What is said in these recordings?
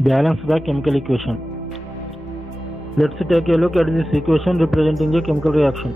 Balance the chemical equation. Let's take a look at this equation representing a chemical reaction.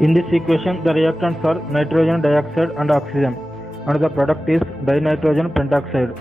In this equation, the reactants are nitrogen dioxide and oxygen, and the product is dinitrogen pentoxide.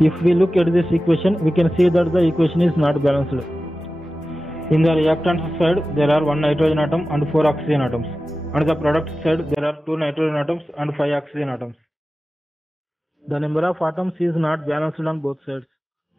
If we look at this equation, we can see that the equation is not balanced. In the reactant side, there are one nitrogen atom and four oxygen atoms, and the product side, there are two nitrogen atoms and five oxygen atoms. The number of atoms is not balanced on both sides.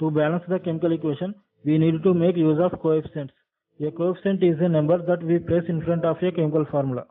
To balance the chemical equation, we need to make use of coefficients. A coefficient is a number that we place in front of a chemical formula.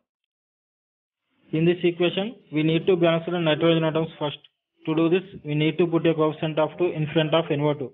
In this equation, we need to balance the nitrogen atoms first. To do this, we need to put a coefficient of 2 in front of NO2.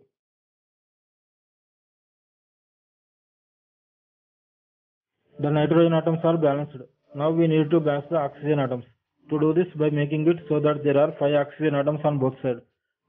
The nitrogen atoms are balanced. Now we need to balance the oxygen atoms. To do this by making it so that there are 5 oxygen atoms on both sides.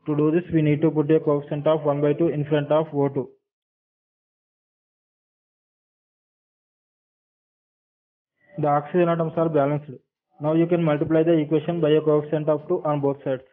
To do this we need to put a coefficient of 1 by 2 in front of O2. The oxygen atoms are balanced. Now you can multiply the equation by a coefficient of 2 on both sides.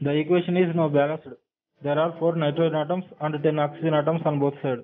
The equation is now balanced. There are 4 nitrogen atoms and 10 oxygen atoms on both sides.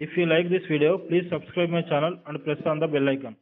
If you like this video, please subscribe my channel and press on the bell icon.